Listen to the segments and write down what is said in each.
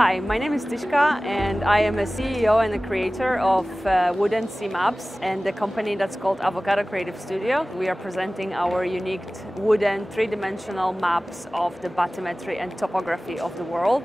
Hi, my name is Tishka and I am a CEO and a creator of uh, Wooden Sea Maps and the company that's called Avocado Creative Studio. We are presenting our unique wooden three-dimensional maps of the bathymetry and topography of the world.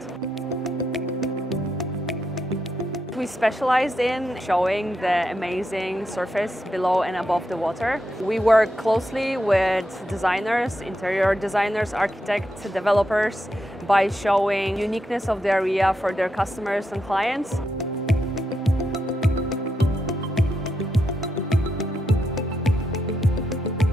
We specialized in showing the amazing surface below and above the water. We work closely with designers, interior designers, architects, developers by showing uniqueness of the area for their customers and clients.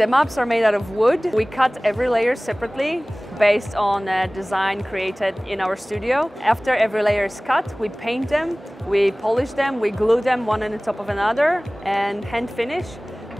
The maps are made out of wood. We cut every layer separately based on a design created in our studio. After every layer is cut, we paint them, we polish them, we glue them one on the top of another and hand finish.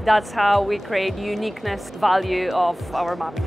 That's how we create uniqueness value of our map.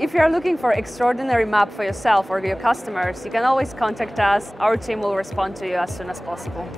If you're looking for extraordinary map for yourself or your customers, you can always contact us. Our team will respond to you as soon as possible.